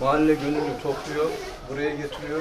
mahalle gönüllü topluyor, buraya getiriyor,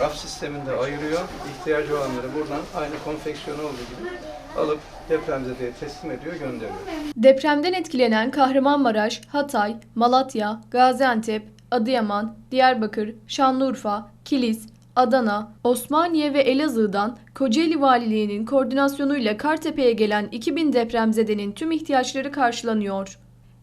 raf sisteminde ayırıyor, ihtiyacı olanları buradan aynı konfeksiyon olduğu gibi alıp depremzedeye teslim ediyor, gönderiyor. Depremden etkilenen Kahramanmaraş, Hatay, Malatya, Gaziantep, Adıyaman, Diyarbakır, Şanlıurfa, Kilis, Adana, Osmaniye ve Elazığ'dan Kocaeli Valiliği'nin koordinasyonuyla Kartepe'ye gelen 2000 depremzedenin tüm ihtiyaçları karşılanıyor.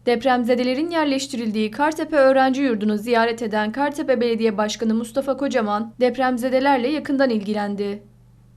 Depremzedelerin yerleştirildiği Kartepe Öğrenci Yurdu'nu ziyaret eden Kartepe Belediye Başkanı Mustafa Kocaman depremzedelerle yakından ilgilendi.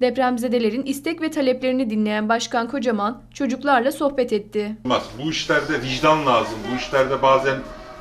Depremzedelerin istek ve taleplerini dinleyen Başkan Kocaman çocuklarla sohbet etti. Bu işlerde vicdan lazım. Bu işlerde bazen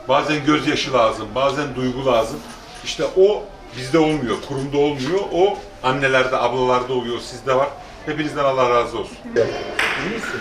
bazen gözyaşı lazım, bazen duygu lazım. İşte o bizde olmuyor, kurumda olmuyor. O annelerde, ablalarda oluyor, sizde var. Hepinizden Allah razı olsun. İyi misin?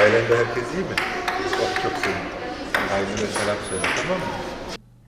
Ailende herkes iyi mi? Bak çok sevindim. Ailene selam söyle tamam mı?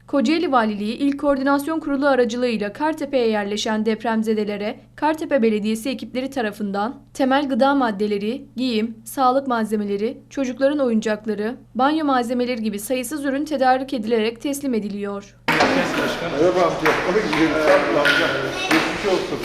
Kocaeli Valiliği İl Koordinasyon Kurulu aracılığıyla Kartepe'ye yerleşen depremzedelere Kartepe Belediyesi ekipleri tarafından temel gıda maddeleri, giyim, sağlık malzemeleri, çocukların oyuncakları, banyo malzemeleri gibi sayısız ürün tedarik edilerek teslim ediliyor. Merhaba amca. Ol amca. Geçmiş olsun.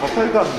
Hatay'dan mı?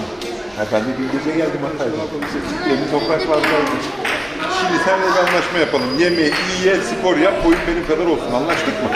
Ha, ben de dün gece geldim Hatay'dan. Yeni toprak fazlaydı. Seninle bir anlaşma yapalım. Yeme, iyi ye, spor yap, boyun benim kadar olsun. Anlaştık mı?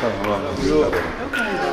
Tamam anlaştık.